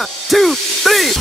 One, two, three.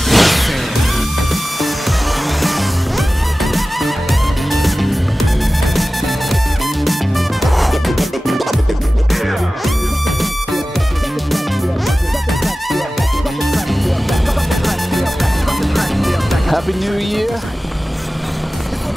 Happy New Year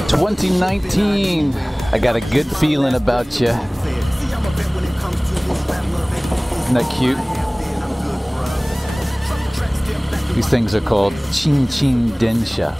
2019. I got a good feeling about you. Isn't that cute? These things are called Chin Chin Densha.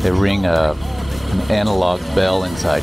They ring a, an analog bell inside.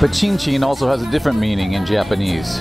But Chin Chin also has a different meaning in Japanese.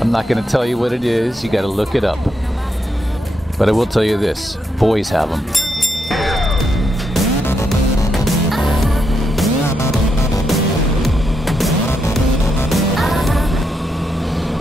I'm not going to tell you what it is, you got to look it up. But I will tell you this boys have them.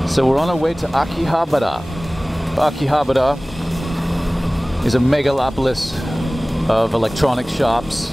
So we're on our way to Akihabara. Akihabara is a megalopolis of electronic shops,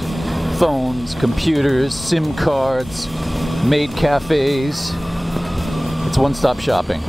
phones, computers, SIM cards, maid cafes. It's one stop shopping.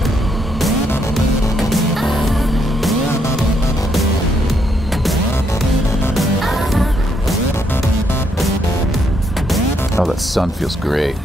Oh, that sun feels great.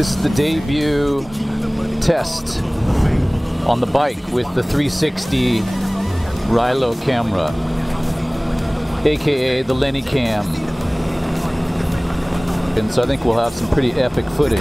This is the debut test on the bike with the 360 Rylo camera, aka the Lenny Cam. And so I think we'll have some pretty epic footage.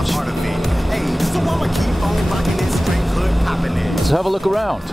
Let's have a look around.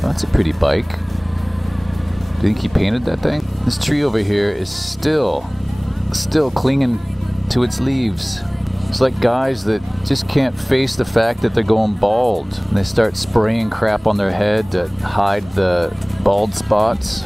That's a pretty bike. Do you think he painted that thing? This tree over here is still, still clinging to its leaves. It's like guys that just can't face the fact that they're going bald. They start spraying crap on their head to hide the bald spots.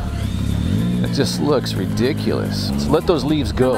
It just looks ridiculous. So let those leaves go.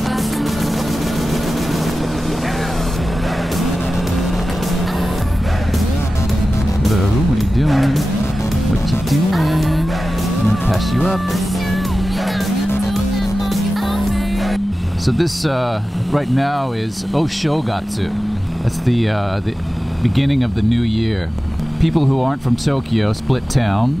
So this uh, right now is Oshogatsu. That's the uh, the beginning of the new year. People who aren't from Tokyo split town,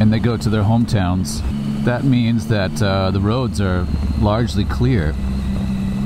and they go to their hometowns. That means that uh, the roads are largely clear.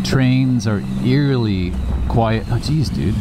Trains are eerily quiet. Oh, geez, dude.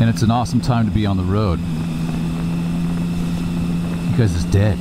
And it's an awesome time to be on the road. Because it's dead.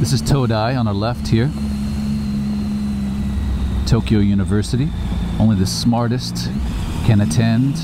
This is Todai on our left here. Tokyo University. Only the smartest can attend.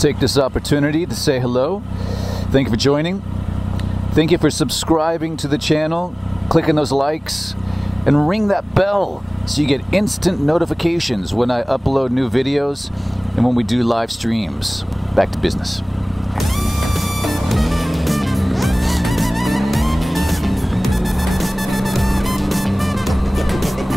Take this opportunity to say hello. Thank you for joining. Thank you for subscribing to the channel, clicking those likes, and ring that bell so you get instant notifications when I upload new videos and when we do live streams. Back to business.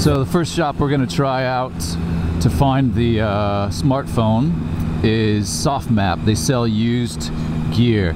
So the first shop we're going to try out to find the uh, smartphone is SoftMap. They sell used gear.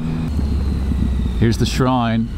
Here's the shrine.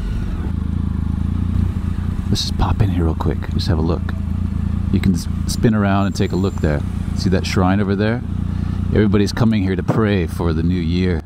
Let's just pop in here real quick. Just have a look. You can spin around and take a look there. See that shrine over there? Everybody's coming here to pray for the new year.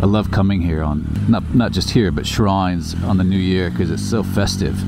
I love coming here on not not just here, but shrines on the new year because it's so festive.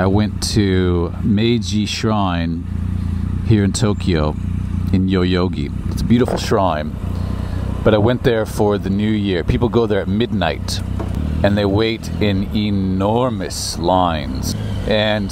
I went to Meiji Shrine here in Tokyo in Yoyogi. It's a beautiful shrine. But I went there for the new year. People go there at midnight and they wait in enormous lines. And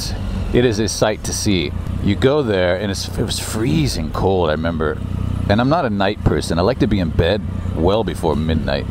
it is a sight to see. You go there and it's, it was freezing cold, I remember. And I'm not a night person. I like to be in bed well before midnight.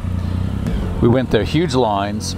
We went there, huge lines,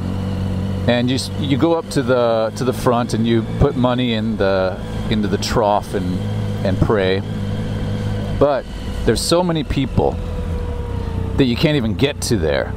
and you you go up to the to the front and you put money in the into the trough and and pray. But there's so many people that you can't even get to there.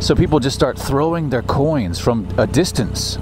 So people just start throwing their coins from a distance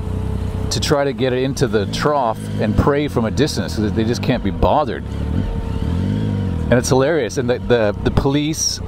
to try to get it into the trough and pray from a distance because they just can't be bothered. And it's hilarious. And the, the, the police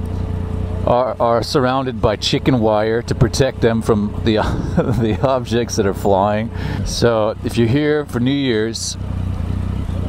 are, are surrounded by chicken wire to protect them from the, the objects that are flying. So if you're here for New Year's,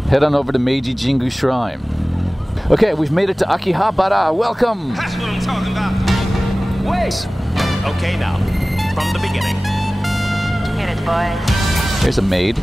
head on over to Meiji Jingu Shrine. Okay, we've made it to Akihabara. Welcome! That's what I'm talking about. Wait. Okay, now, from the beginning. Get it, boys. Here's a maid.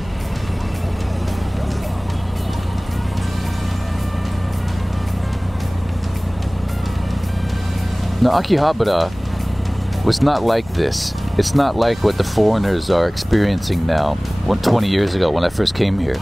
Now, Akihabara was not like this. It's not like what the foreigners are experiencing now. When 20 years ago, when I first came here,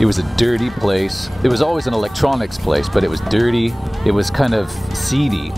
it was a dirty place. It was always an electronics place, but it was dirty. It was kind of seedy,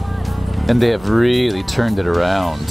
and they have really turned it around.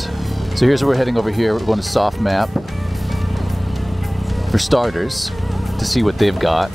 So here's where we're heading over here. We're going to Soft Map for starters to see what they've got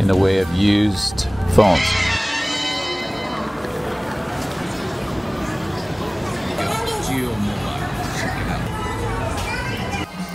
in the way of used phones.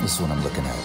This is what I'm looking at.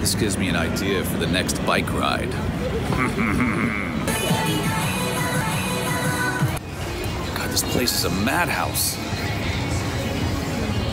This gives me an idea for the next bike ride. God, this place is a madhouse.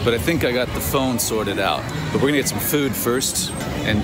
But I think I got the phone sorted out. But we're gonna get some food first and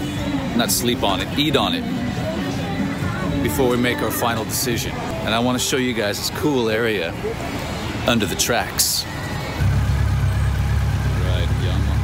not sleep on it, eat on it before we make our final decision. And I wanna show you guys this cool area under the tracks. Right, Yamaha.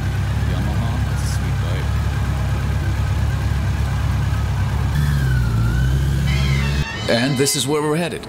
Yamaha. That's a sweet bike. And this is where we're headed.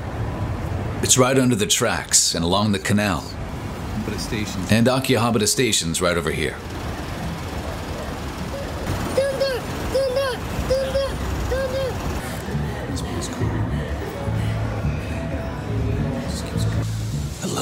It's right under the tracks and along the canal. And Akihabara Station's right over here.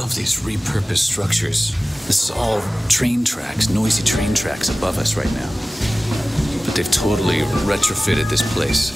Love these repurposed structures. This is all train tracks, noisy train tracks above us right now. But they've totally retrofitted this place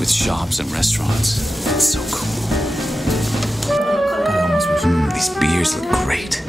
with shops and restaurants. It's so cool. Mm, these beers look great.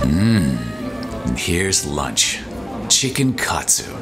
Mmm. Here's lunch chicken katsu.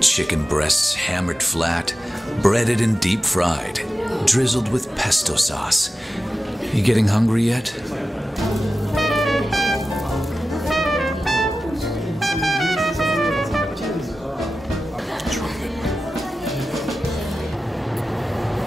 Chicken breasts hammered flat, breaded and deep fried, drizzled with pesto sauce. You getting hungry yet?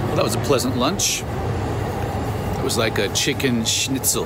Well, that was a pleasant lunch. It was like a chicken schnitzel,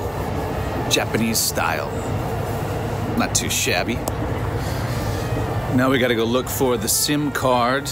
Japanese style. Not too shabby. Now we gotta go look for the SIM card.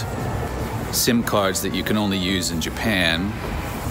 SIM cards that you can only use in Japan.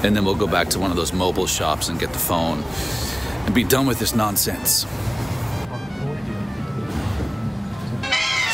And then we'll go back to one of those mobile shops and get the phone and be done with this nonsense.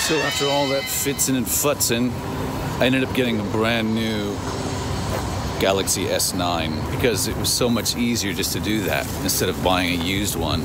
So after all that fitzing and futzing, I ended up getting a brand new Galaxy S9 because it was so much easier just to do that instead of buying a used one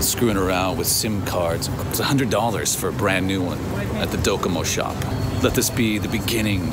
screwing around with SIM cards. It's $100 for a brand new one at the Docomo shop. Let this be the beginning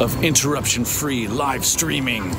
of interruption free live streaming.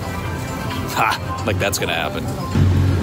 Ha! Like that's gonna happen.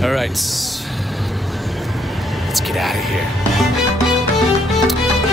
All right. Let's get out of here.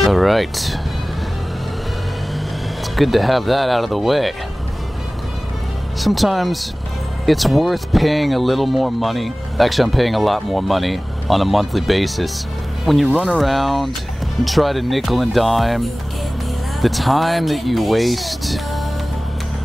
All right. It's good to have that out of the way. Sometimes it's worth paying a little more money. Actually, I'm paying a lot more money on a monthly basis. When you run around and try to nickel and dime, the time that you waste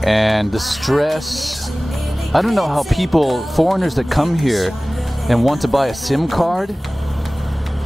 and the stress. I don't know how people, foreigners that come here and want to buy a SIM card,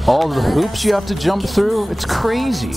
all the hoops you have to jump through, it's crazy.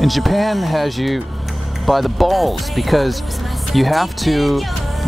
And Japan has you by the balls because you have to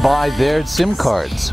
buy their SIM cards.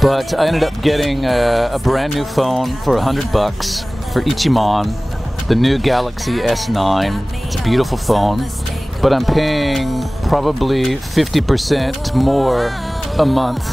But I ended up getting a, a brand new phone for a hundred bucks for Ichiman, the new Galaxy S9. It's a beautiful phone, but I'm paying probably 50% more a month.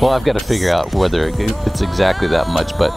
Well, I've got to figure out whether it's exactly that much, but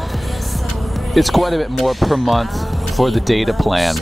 it's quite a bit more per month for the data plan.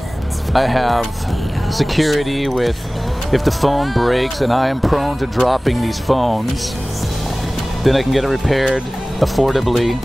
I have security with if the phone breaks and I am prone to dropping these phones, then I can get it repaired affordably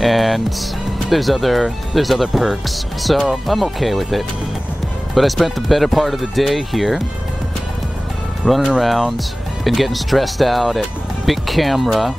and there's other there's other perks. So I'm okay with it. But I spent the better part of the day here running around and getting stressed out at Bic Camera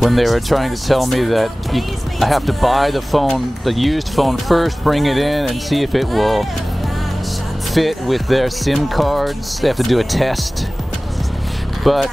when they were trying to tell me that you, I have to buy the phone, the used phone first, bring it in and see if it will fit with their SIM cards. They have to do a test. But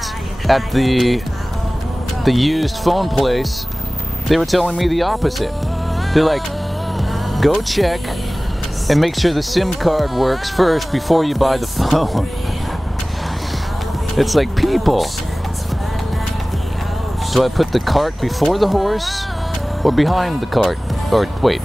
at the the used phone place, they were telling me the opposite. They're like, go check and make sure the SIM card works first before you buy the phone. it's like people. Do I put the cart before the horse or behind the cart? Or wait.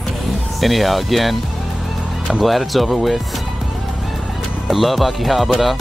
Anyhow, again, I'm glad it's over with. I love Akihabara.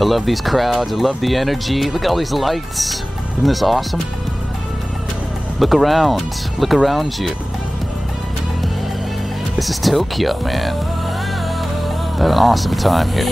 I love these crowds. I love the energy. Look at all these lights. Isn't this awesome? Look around. Look around you. This is Tokyo, man. I have an awesome time here.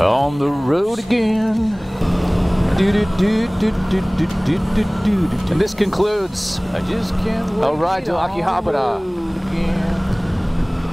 On the road again. And this concludes I just can't wait a ride to get on the Akihabara.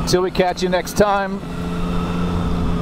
Till we catch you next time,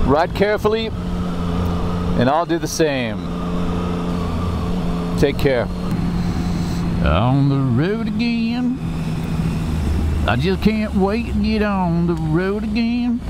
ride carefully, and I'll do the same. Take care. On the road again. I just can't wait to get on the road again.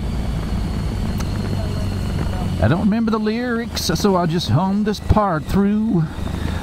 I don't remember the lyrics, so I'll just hum this part through.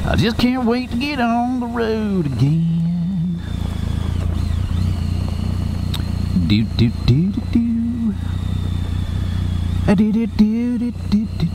I just can't wait to get on the road again. Do do do do do. Do do do do do do.